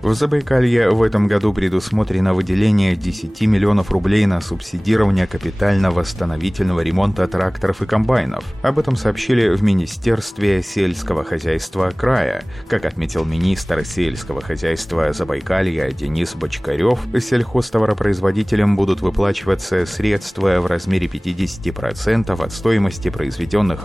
В Забайкалье в этом году предусмотрено выделение 10 миллионов рублей на субсидирование капитально-восстановительного ремонта тракторов и комбайнов. Об этом сообщили в Министерстве сельского хозяйства края. Как отметил министр сельского хозяйства Забайкалья Денис Бочкарев, сельхозтоваропроизводителям будут выплачиваться средства в размере 50% от стоимости произведенных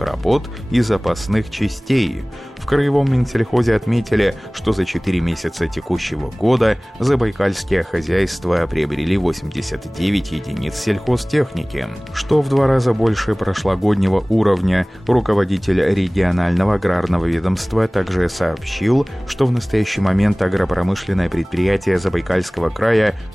работ и запасных частей. В Краевом Минсельхозе отметили, что за 4 месяца текущего года забайкальские хозяйства приобрели 89 единиц сельхозтехники, что в два раза больше прошлогоднего уровня. Руководитель регионального аграрного ведомства также сообщил, что в настоящий момент агропромышленное предприятие Забайкальского края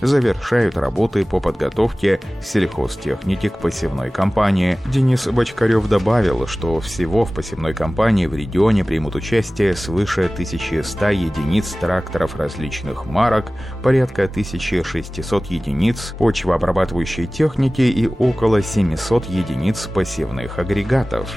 завершают работы по подготовке сельхозтехники к посевной кампании. Денис Бочкарев добавил, что всего в посевной кампании в регионе примут участие свыше 1100 единиц тракторов различных марок, порядка 1600 единиц почвообрабатывающей техники и около 700 единиц посевных агрегатов.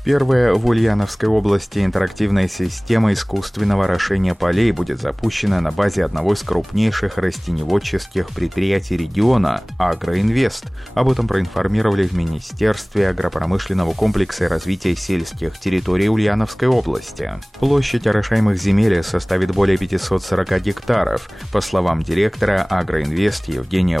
Первая в Ульяновской области интерактивная система искусственного орошения полей будет запущена на базе одного из крупнейших растеневодческих предприятий региона – «Агроинвест». Об этом проинформировали в Министерстве агропромышленного комплекса и развития сельских территорий Ульяновской области. Площадь орошаемых земель составит более 540 гектаров. По словам директора «Агроинвест» Евгения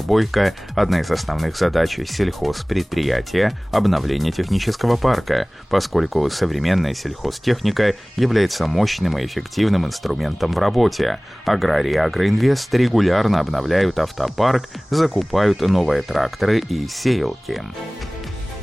Бойко, одна из основных задач сельхозпредприятия – обновление технического парка, поскольку поскольку современная сельхозтехника является мощным и эффективным инструментом в работе. Аграрии и Агроинвест регулярно обновляют автопарк, закупают новые тракторы и сеялки.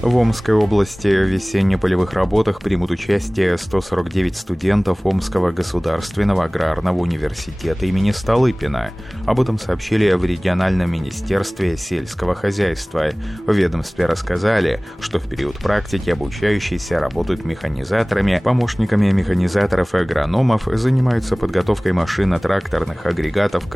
В Омской области в весенне-полевых работах примут участие 149 студентов Омского государственного аграрного университета имени Столыпина. Об этом сообщили в региональном министерстве сельского хозяйства. В ведомстве рассказали, что в период практики обучающиеся работают механизаторами, помощниками механизаторов и агрономов, занимаются подготовкой машино-тракторных агрегатов к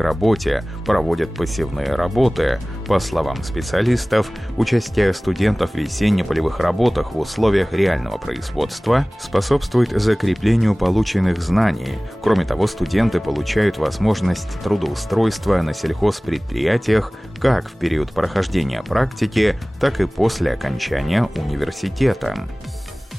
работе, проводят посевные работы. По словам специалистов, участие студентов в весенне весенне-полевых работах в условиях реального производства способствует закреплению полученных знаний. Кроме того, студенты получают возможность трудоустройства на сельхозпредприятиях как в период прохождения практики, так и после окончания университета.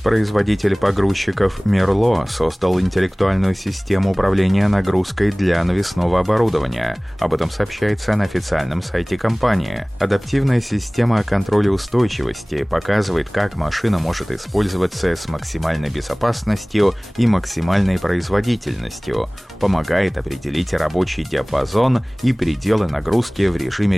Производитель погрузчиков Мерло создал интеллектуальную систему управления нагрузкой для навесного оборудования. Об этом сообщается на официальном сайте компании. Адаптивная система контроля устойчивости показывает, как машина может использоваться с максимальной безопасностью и максимальной производительностью, помогает определить рабочий диапазон и пределы нагрузки в режиме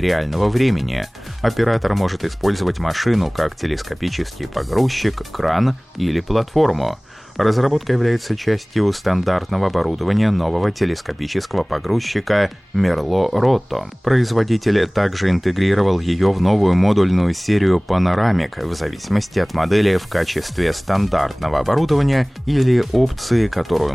реального времени. Оператор может использовать машину как телескопический погрузчик, кран или платформу. Разработка является частью стандартного оборудования нового телескопического погрузчика Merlo Roto. Производитель также интегрировал ее в новую модульную серию Panoramic в зависимости от модели в качестве стандартного оборудования или опции, которую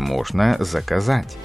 можно заказать.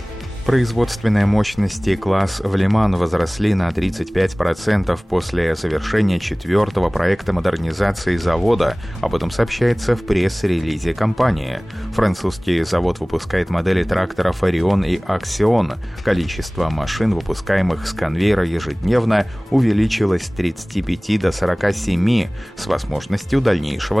Производственные мощности класс в Лиман возросли на 35% после завершения четвертого проекта модернизации завода. Об этом сообщается в пресс-релизе компании. Французский завод выпускает модели тракторов «Орион» и «Аксион». Количество машин, выпускаемых с конвейера ежедневно, увеличилось с 35 до 47, с возможностью дальнейшего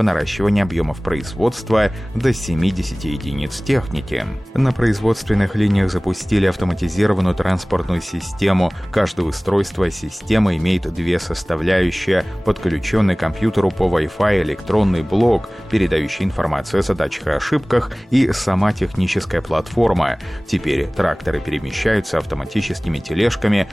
наращивания объемов производства до 70 единиц техники. На производственных линиях запустили запустили автоматизированную транспортную систему. Каждое устройство системы имеет две составляющие. Подключенный к компьютеру по Wi-Fi электронный блок, передающий информацию о задачах и ошибках, и сама техническая платформа. Теперь тракторы перемещаются автоматическими тележками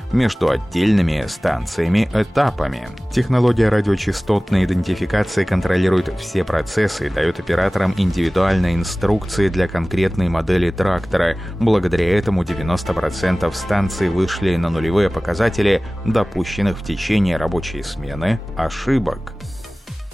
между отдельными станциями-этапами. Технология радиочастотной идентификации контролирует все процессы и дает операторам индивидуальные инструкции для конкретной модели трактора. Благодаря этому 90% станций вышли на нулевые показатели допущенных в течение рабочей смены ошибок.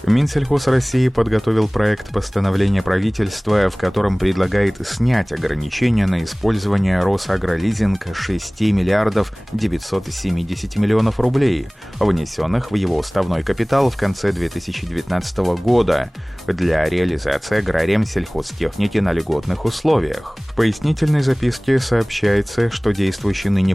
Минсельхоз России подготовил проект постановления правительства, в котором предлагает снять ограничения на использование Росагролизинг 6 миллиардов 970 миллионов рублей, внесенных в его уставной капитал в конце 2019 года для реализации аграрием сельхозтехники на льготных условиях. В пояснительной записке сообщается, что действующий ныне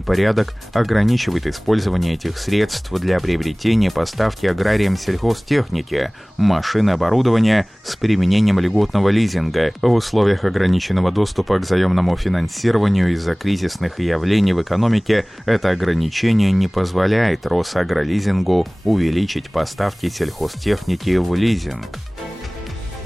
порядок ограничивает использование этих средств для приобретения поставки аграрием сельхозтехники, машин и оборудования с применением льготного лизинга в условиях ограниченного доступа к заемному финансированию из-за кризисных явлений в экономике это ограничение не позволяет Росагролизингу увеличить поставки сельхозтехники в лизинг.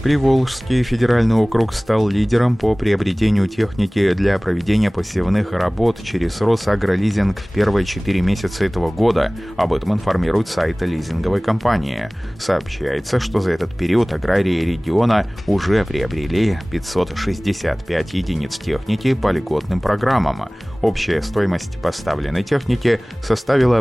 Приволжский федеральный округ стал лидером по приобретению техники для проведения посевных работ через Росагролизинг в первые четыре месяца этого года. Об этом информирует сайт лизинговой компании. Сообщается, что за этот период аграрии региона уже приобрели 565 единиц техники по льготным программам. Общая стоимость поставленной техники составила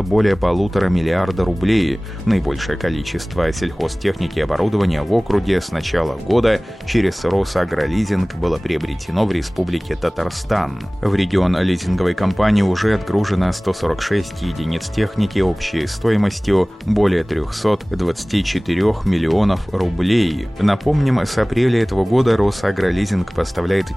более полутора миллиарда рублей. Наибольшее количество сельхозтехники и оборудования в округе с начала года через Росагролизинг было приобретено в Республике Татарстан. В регион лизинговой компании уже отгружено 146 единиц техники общей стоимостью более 324 миллионов рублей. Напомним, с апреля этого года Росагролизинг поставляет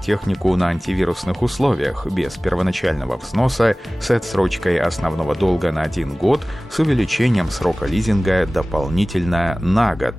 технику на антивирусных условиях без первоначального взноса с отсрочкой основного долга на один год с увеличением срока лизинга дополнительно на год.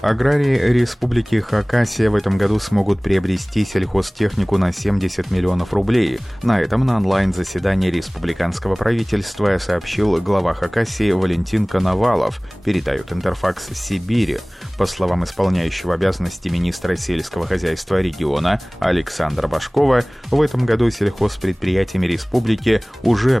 Аграрии Республики Хакасия в этом году смогут приобрести сельхозтехнику на 70 миллионов рублей. На этом на онлайн-заседании республиканского правительства сообщил глава Хакасии Валентин Коновалов, передает Интерфакс Сибири. По словам исполняющего обязанности министра сельского хозяйства региона Александра Башкова, в этом году сельхозпредприятиями республики уже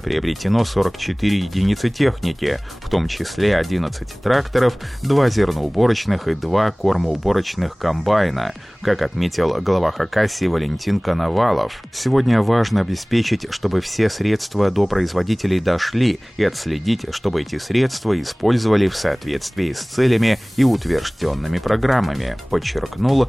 приобретено 44 единицы техники, в том числе 11 тракторов, 2 зерноуборочных и 2 кормоуборочных комбайна, как отметил глава Хакасии Валентин Коновалов. Сегодня важно обеспечить, чтобы все средства до производителей дошли и отследить, чтобы эти средства использовали в соответствии с целями и утвержденными программами, подчеркнул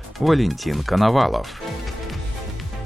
Валентин Коновалов.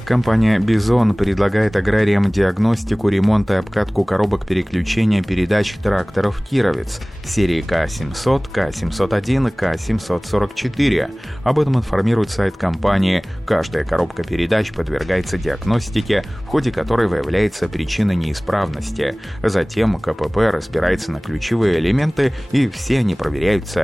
Компания «Бизон» предлагает аграриям диагностику, ремонт и обкатку коробок переключения передач тракторов «Кировец» серии К-700, К-701, К-744. Об этом информирует сайт компании. Каждая коробка передач подвергается диагностике, в ходе которой выявляется причина неисправности. Затем КПП разбирается на ключевые элементы, и все они проверяются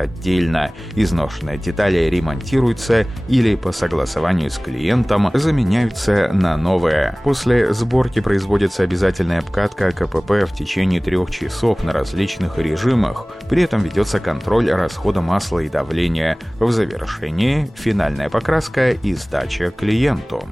отдельно. Изношенные детали ремонтируются или по согласованию с клиентом заменяются меняется на новое. После сборки производится обязательная обкатка КПП в течение трех часов на различных режимах. При этом ведется контроль расхода масла и давления. В завершении финальная покраска и сдача клиенту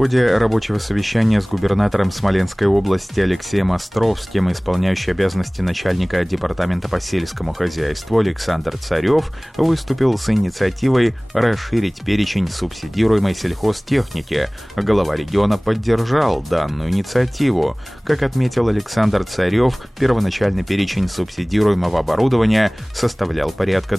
ходе рабочего совещания с губернатором Смоленской области Алексеем Островским, исполняющий обязанности начальника Департамента по сельскому хозяйству Александр Царев выступил с инициативой расширить перечень субсидируемой сельхозтехники. Глава региона поддержал данную инициативу. Как отметил Александр Царев, первоначальный перечень субсидируемого оборудования составлял порядка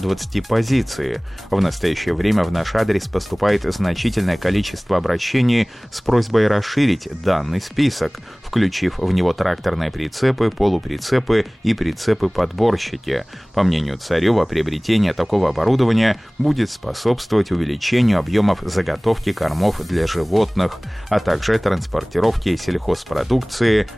20 позиций. В настоящее время в наш адрес поступает значительное количество обращений с просьбой расширить данный список, включив в него тракторные прицепы, полуприцепы и прицепы-подборщики. По мнению Царева, приобретение такого оборудования будет способствовать увеличению объемов заготовки кормов для животных, а также транспортировки сельхозпродукции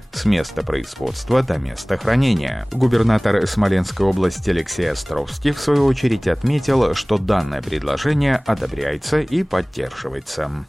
с места производства до места хранения. Губернатор Смоленской области Алексей Островский в свою очередь отметил, что данное предложение одобряется и поддерживается.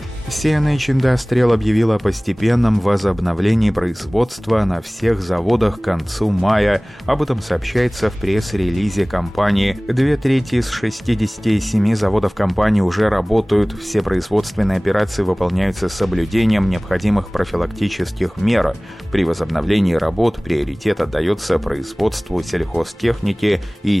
CNH Industrial объявила о постепенном возобновлении производства на всех заводах к концу мая. Об этом сообщается в пресс-релизе компании. Две трети из 67 заводов компании уже работают. Все производственные операции выполняются с соблюдением необходимых профилактических мер. При возобновлении работ приоритет отдается производству сельхозтехники и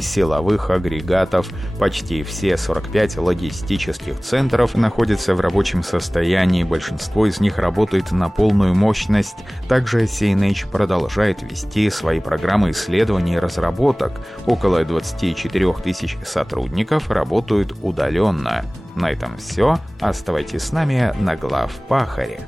силовых агрегатов. Почти все 45 логистических центров находятся в рабочем состоянии расстоянии, большинство из них работает на полную мощность. Также CNH продолжает вести свои программы исследований и разработок. Около 24 тысяч сотрудников работают удаленно. На этом все. Оставайтесь с нами на глав Пахаре.